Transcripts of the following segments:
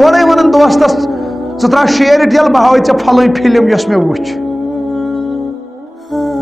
یورے ونان دوستس ژٕ ترٛاو شیرِتھ ییٚلہِ بہٕ ہاوے ژےٚ پھلٲنۍ فِلم یۄس مےٚ وٕچھ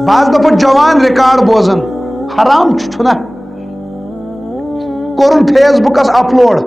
بعض دفعہ جوان ریکارڈ بوزان حرام چھُ چھُنہ کوٚرُن فیس بُکس اپلوڈ۔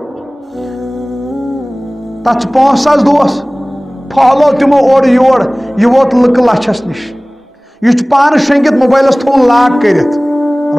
تتھ چھِ پانٛژھ ساس دوس پھہلو تِمو اورٕ یور یہِ ووت لٕکہٕ لچھس نِش۔ یہ چھُ پانہٕ شٔنگِتھ موبایلس تھوٚوُن لاک کٔرِتھ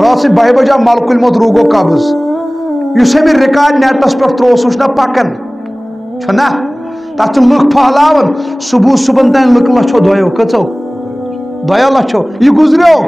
رات سٕنٛدِ بہہِ بجے ملکُلۍ موت روٗگو قبض۔ یُس أمۍ رِکاڈ نیٹس پٮ۪ٹھ ترٛوو سُہ چھُنہ پکان چھُنہ تتھ چھِ لُکھ پھہلاوان صبح صبحن تام لٕکہٕ لچھو دۄیو کٔژو دۄیو لچھو یہِ گُزریو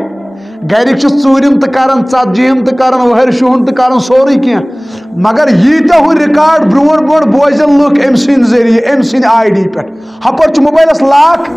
گرِکۍ چھِ ژوٗرِم تہِ کران ژتجیٖہِم تہِ کران وٕہٕرۍ شُہُن تہِ کران سورُے کینٛہہ مگر ییٖتیاہ ہُہ رِکاڈ برونٛٹھ برونٛٹھ بوزن لُکھ أمۍ سٕنٛدۍ ذٔریعہٕ أمۍ سٕنٛدِ آی ڈی پٮ۪ٹھ ہپٲرۍ چھُ موبایلس لاک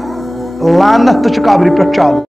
لانت تہِ چھُ قبرِ پٮ۪ٹھ چالو